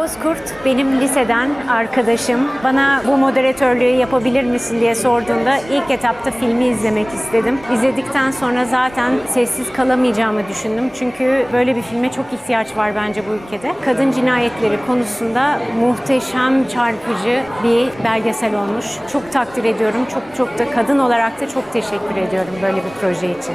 Bozkurt benim liseden arkadaşım. Bana bu moderatörlüğü yapabilir misin diye sorduğunda ilk etapta filmi izlemek istedim. İzledikten sonra zaten sessiz kalamayacağımı düşündüm. Çünkü böyle bir filme çok ihtiyaç var bence bu ülkede. Kadın cinayetleri konusunda muhteşem, çarpıcı bir belgesel olmuş. Çok takdir ediyorum. Çok çok da kadın olarak da çok teşekkür ediyorum böyle bir proje için.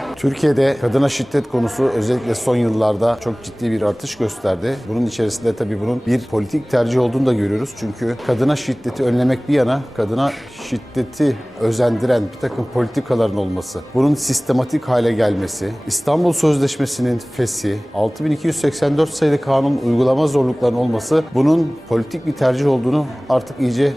Türkiye'de kadına şiddet konusu özellikle son yıllarda çok ciddi bir artış gösterdi. Bunun içerisinde tabii bunun bir politik tercih olduğunu da görüyoruz. Çünkü kadına şiddeti önlemek bir yana kadına şiddeti özendiren bir takım politikaların olması, bunun sistematik hale gelmesi, İstanbul Sözleşmesi'nin feshi, 6284 sayılı kanun uygulama zorluklarının olması bunun politik bir tercih olduğunu artık iyice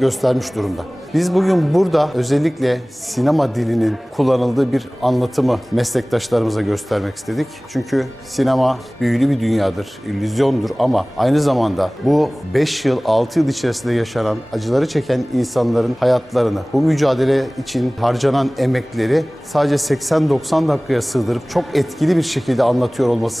göstermiş durumda. Biz bugün burada özellikle sinema dilinin kullanıldığı bir anlatımı meslektaşlarımıza göstermek istedik. Çünkü sinema büyülü bir dünyadır, illüzyondur ama aynı zamanda bu 5 yıl, 6 yıl içerisinde yaşanan, acıları çeken insanların hayatlarını, bu mücadele için harcanan emekleri sadece 80-90 dakikaya sığdırıp çok etkili bir şekilde anlatıyor olması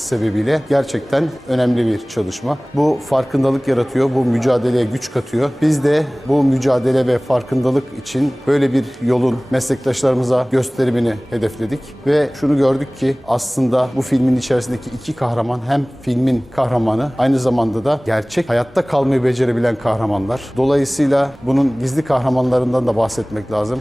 sebebiyle gerçekten önemli bir çalışma. Bu farkındalık yaratıyor, bu mücadeleye güç katıyor. Biz de bu mücadele ve farkındalık için böyle bir yolun meslektaşlarımıza gösterimini hedefledik ve şunu gördük ki aslında bu filmin içerisindeki iki kahraman hem filmin kahramanı aynı zamanda da gerçek hayatta kalmayı becerebilen kahramanlar. Dolayısıyla bunun gizli kahramanlarından da bahsetmek lazım.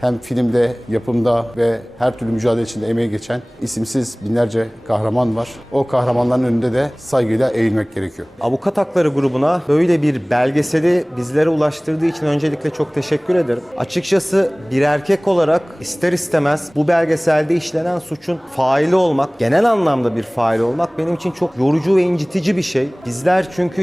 Hem filmde, yapımda ve her türlü mücadele içinde emeği geçen isimsiz binlerce kahraman var. O kahramanların önünde de saygıyla eğilmek gerekiyor. Avukat Hakları grubuna böyle bir belgeseli bizlere ulaştırdığı için öncelikle çok teşekkür ederim. Açıkçası bir erkek olarak ister istemez bu belgeselde işlenen suçun faili olmak, genel anlamda bir fail olmak benim için çok yorucu ve incitici bir şey. Bizler çünkü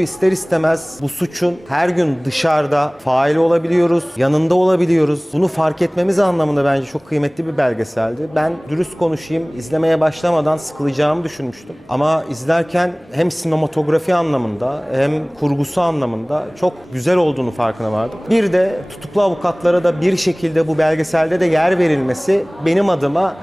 ister istemez bu suçun her gün dışarıda faili olabiliyoruz, yanında olabiliyoruz. Bunu fark etmemiz anlamında bence çok kıymetli bir belgeseldi. Ben dürüst konuşayım, izlemeye başlamadan sıkılacağımı düşünmüştüm. Ama izlerken hem sinematografi anlamında hem kurgusu anlamında çok güzel olduğunu farkına vardım. Bir de tutuklu avukatlara da bir şekilde bu belgeselde de yer verilmesi benim adıma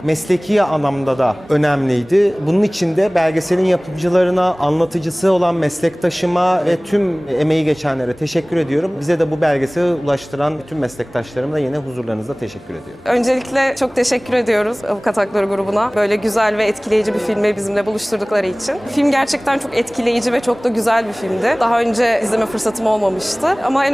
mesleki anlamda da önemliydi. Bunun için de belgeselin yapımcılarına, anlatıcısı olan meslektaşıma ve tüm emeği geçenlere teşekkür ediyorum. Bize de bu belgeseli ulaştıran bütün meslektaşlarıma da yine huzurlarınızda teşekkür ediyorum. Öncelikle çok teşekkür ediyoruz Avukat Hakları grubuna. Böyle güzel ve etkileyici bir filmi bizimle buluşturdukları için. Film gerçekten çok etkileyici ve çok da güzel bir filmdi. Daha önce izleme fırsatım olmamıştı. Ama en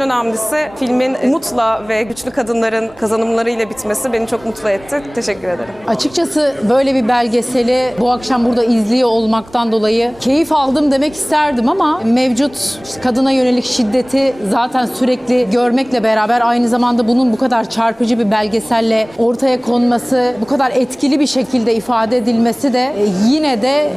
önemlisi filmin umutla ve güçlü kadınların kazanımlarıyla bitmesi beni çok mutlu etti. Teşekkür ederim. Açıkçası böyle bir belgeseli bu akşam burada izliyor olmaktan dolayı keyif aldım demek isterdim ama mevcut kadına yönelik şiddeti zaten sürekli görmekle beraber aynı zamanda bunun bu kadar çarpıcı bir belgeselle ortaya konması, bu kadar etkili bir şekilde ifade edilmesi de e, yine de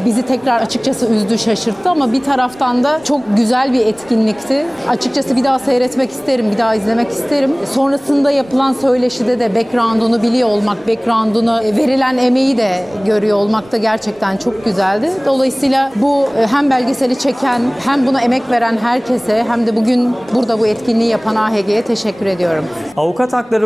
bizi tekrar açıkçası üzdü, şaşırttı ama bir taraftan da çok güzel bir etkinlikti. Açıkçası bir daha seyretmek isterim, bir daha izlemek isterim. Sonrasında yapılan söyleşide de background'unu biliyor olmak, background'unu e, verilen emeği de görüyor olmak da gerçekten çok güzeldi. Dolayısıyla bu e, hem belgeseli çeken hem buna emek veren herkese hem de bugün burada bu etkinliği yapan AHG'ye teşekkür ediyorum. Avukat Hakları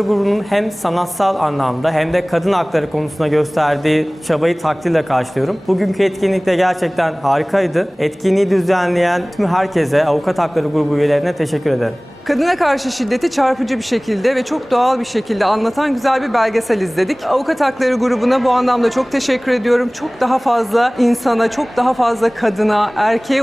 grubunun hem sanatsal anlamda hem de kadın hakları konusunda gösterdiği çabayı takdirle karşılıyorum. Bugünkü etkinlik de gerçekten harikaydı. Etkinliği düzenleyen tüm herkese, Avukat Hakları grubu üyelerine teşekkür ederim. Kadına karşı şiddeti çarpıcı bir şekilde ve çok doğal bir şekilde anlatan güzel bir belgesel izledik. Avukat Hakları grubuna bu anlamda çok teşekkür ediyorum. Çok daha fazla insana, çok daha fazla kadına, erkeğe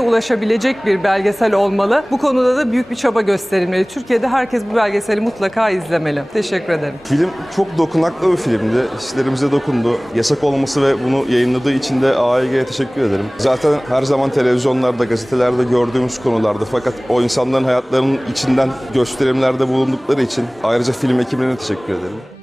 ulaşabilecek bir belgesel olmalı. Bu konuda da büyük bir çaba gösterilmeli. Türkiye'de herkes bu belgeseli mutlaka izlemeli. Teşekkür ederim. Film çok dokunaklı bir filmdi. Hislerimize dokundu. Yasak olması ve bunu yayınladığı için de AEG'ye teşekkür ederim. Zaten her zaman televizyonlarda, gazetelerde gördüğümüz konulardı. Fakat o insanların hayatlarının içinden gösterimlerde bulundukları için ayrıca film ekibine teşekkür ederim.